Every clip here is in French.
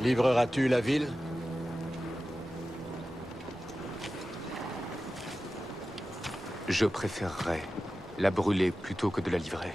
Livreras-tu la ville? Je préférerais la brûler plutôt que de la livrer.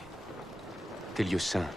Tes lieux saints,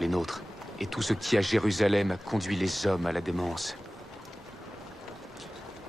les nôtres, et tout ce qui à Jérusalem a conduit les hommes à la démence.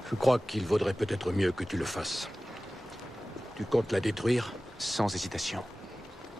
Je crois qu'il vaudrait peut-être mieux que tu le fasses. Tu comptes la détruire? Sans hésitation.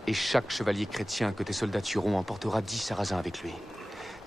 Et chaque chevalier chrétien que tes soldats tueront emportera dix sarrasins avec lui.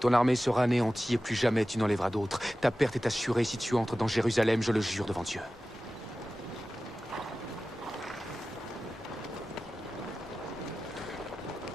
Ton armée sera anéantie et plus jamais tu n'enlèveras d'autres. Ta perte est assurée si tu entres dans Jérusalem, je le jure devant Dieu.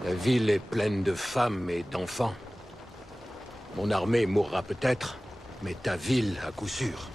La ville est pleine de femmes et d'enfants. Mon armée mourra peut-être, mais ta ville à coup sûr.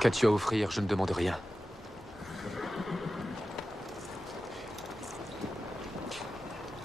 Qu'as-tu à offrir? Je ne demande rien.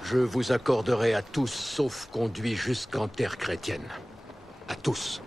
Je vous accorderai à tous, sauf conduit jusqu'en terre chrétienne. À tous.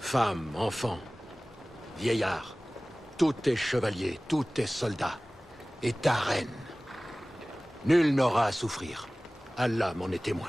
Femmes, enfants, vieillards, tous tes chevaliers, tous tes soldats, et ta reine. Nul n'aura à souffrir. Allah m'en est témoin.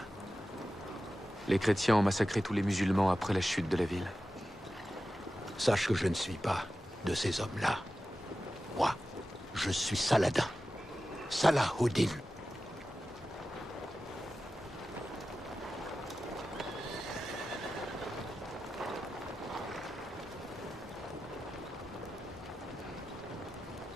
Les chrétiens ont massacré tous les musulmans après la chute de la ville. Sache que je ne suis pas de ces hommes-là. Moi, je suis Saladin. Salahuddin.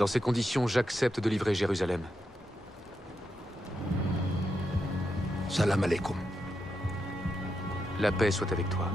Dans ces conditions, j'accepte de livrer Jérusalem. Salam alaikum. La paix soit avec toi.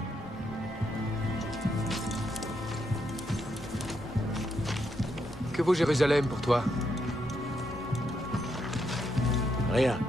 Que vaut Jérusalem pour toi? Rien.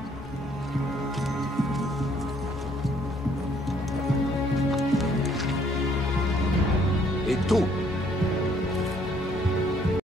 Et tout